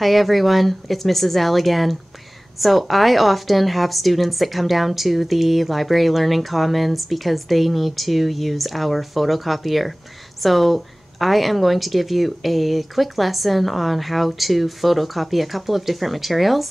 Hi everyone, it's Mrs. L again. So I often have students that come down to the Library Learning Commons because they need to use our photocopier. So I am going to give you a quick lesson on how to photocopy a couple of different materials.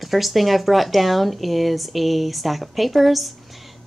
The first thing I've brought down is a stack of papers.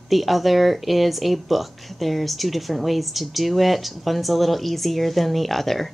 The other is a book. There's two different ways to do it. One's a little easier than the other.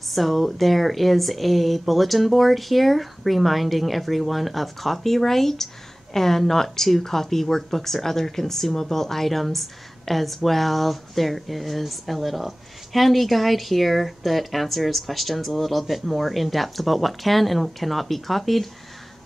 So there is a bulletin board here reminding everyone of copyright and not to copy workbooks or other consumable items as well. There is a little handy guide here that answers questions a little bit more in depth about what can and cannot be copied.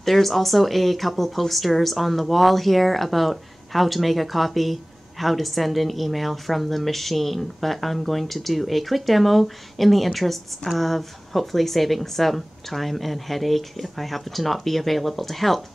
There's also a couple posters on the wall here about how to make a copy, how to send an email from the machine, but I'm going to do a quick demo in the interests of hopefully saving some time and headache if I happen to not be available to help.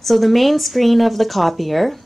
So the main screen of the copier,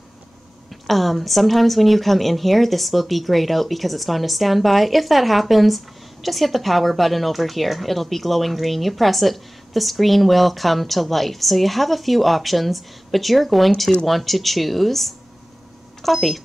um, sometimes when you come in here, this will be grayed out because it's gone to standby. If that happens, just hit the power button over here. It'll be glowing green. You press it, the screen will come to life. So you have a few options, but you're going to want to choose copy.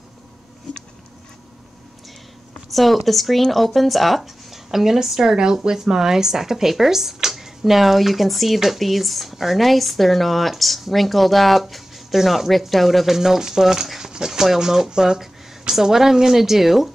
So the screen opens up. I'm going to start out with my stack of papers. Now you can see that these are nice. They're not wrinkled up. They're not ripped out of a notebook, a coil notebook. So what I'm going to do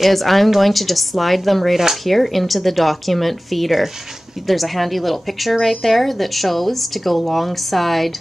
is I'm going to just slide them right up here into the document feeder. There's a handy little picture right there that shows to go alongside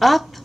up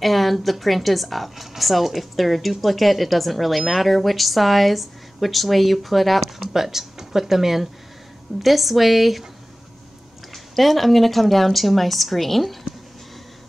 and the print is up. So if they're a duplicate, it doesn't really matter which size, which way you put up, but put them in this way. Then I'm going to come down to my screen.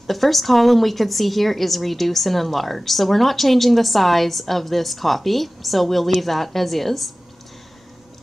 The first column we could see here is reduce and enlarge. So we're not changing the size of this copy, so we'll leave that as is.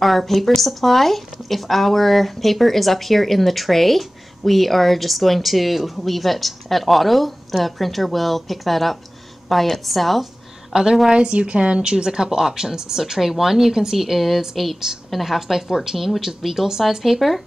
Our paper supply, if our paper is up here in the tray, we are just going to leave it at auto. The printer will pick that up by itself. Otherwise, you can choose a couple options. So tray one you can see is eight and a half by 14, which is legal size paper.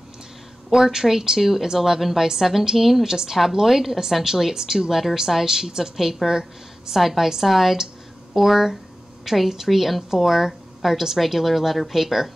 Or tray two is 11 by 17, which is tabloid. Essentially, it's two letter size sheets of paper side by side. Or tray three and four are just regular letter paper.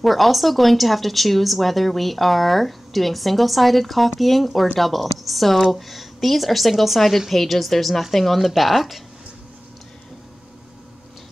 We're also going to have to choose whether we are doing single-sided copying or double. So these are single-sided pages. There's nothing on the back.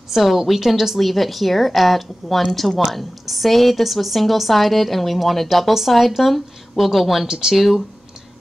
So we can just leave it here at one to one. Say this was single-sided and we want to double-side them, we'll go one to two.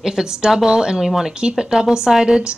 If it's double and we want to keep it double-sided,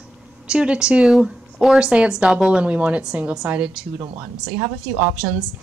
two to two, or say it's double and we want it single-sided, two to one. So you have a few options.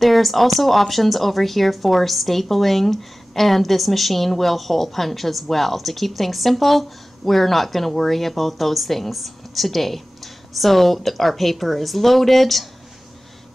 There's also options over here for stapling and this machine will hole punch as well. To keep things simple, we're not going to worry about those things today. So the, our paper is loaded.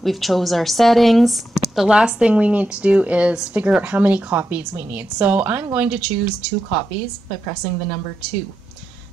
We've chose our settings. The last thing we need to do is figure out how many copies we need. So I'm going to choose two copies by pressing the number two.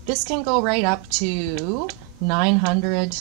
This can go right up to 900,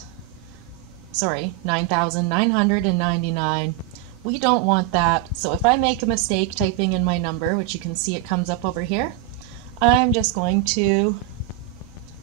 sorry, 9,999 we don't want that. So if I make a mistake typing in my number, which you can see it comes up over here, I'm just going to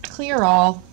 clear all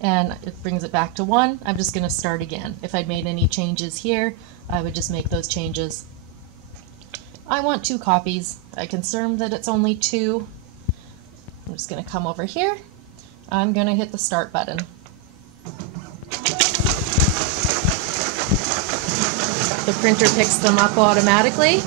and it brings it back to one. I'm just going to start again. If I'd made any changes here, I would just make those changes. I want two copies. I confirm that it's only two. I'm just going to come over here. I'm going to hit the start button. The printer picks them up automatically.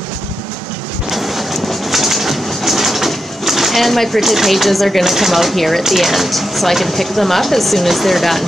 And my printed pages are going to come out here at the end, so I can pick them up as soon as they're done.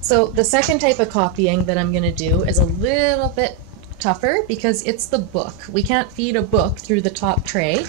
So the second type of copying that I'm going to do is a little bit tougher because it's the book. We can't feed a book through the top tray.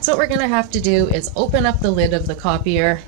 So what we're going to have to do is open up the lid of the copier,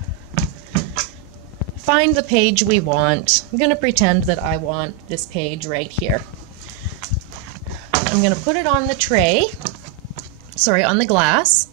find the page we want. I'm going to pretend that I want this page right here. I'm going to put it on the tray, sorry, on the glass,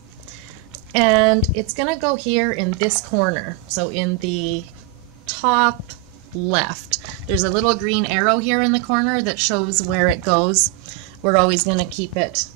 and it's going to go here in this corner. So in the top left. There's a little green arrow here in the corner that shows where it goes. We're always going to keep it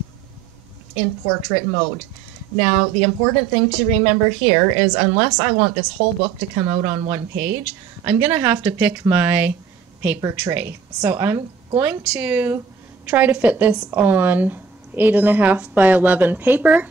in portrait mode. Now, the important thing to remember here is unless I want this whole book to come out on one page, I'm going to have to pick my paper tray. So I'm going to try to fit this on 8.5 by 11 paper.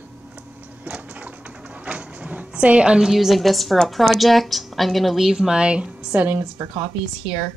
Say I'm using this for a project, I'm going to leave my settings for copies here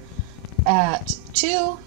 at 2.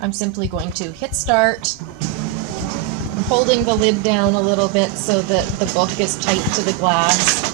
I'm simply going to hit start holding the lid down a little bit so that the book is tight to the glass.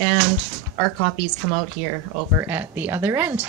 And our copies come out here over at the other end.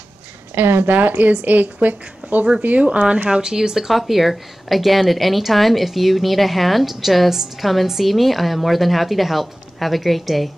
And that is a quick overview on how to use the copier. Again, at any time, if you need a hand, just come and see me. I am more than happy to help. Have a great day.